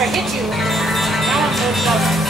I hit you,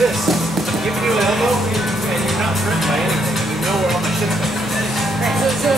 this. Give you an elbow, and you're not threatened by anything. You know where all my coming from. Right, so, so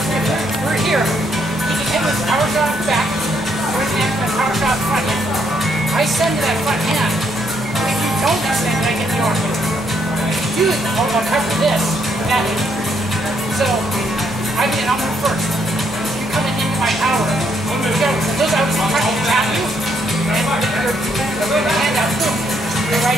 we're here. He can hit with power shot back, can hit with power shot front hand. I send to that front hand. If you don't extend, I get the arm. If you do it, I'll, cover this. That. So I mean,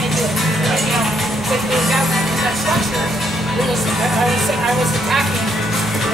do it. You know, that structure, it was, I, was, I was attacking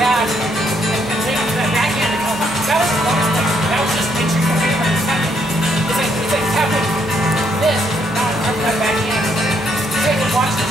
that and, and that and that. That was the lowest thing. That was just picture for me when it's. It's like, it's like tapping this, not oh, oh, that backhand. You take a watch the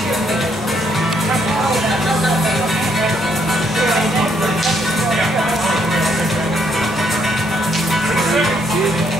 that.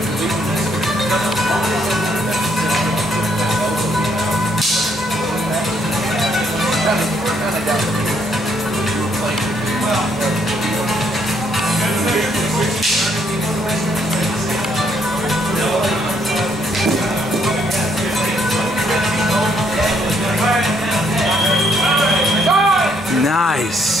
Nice.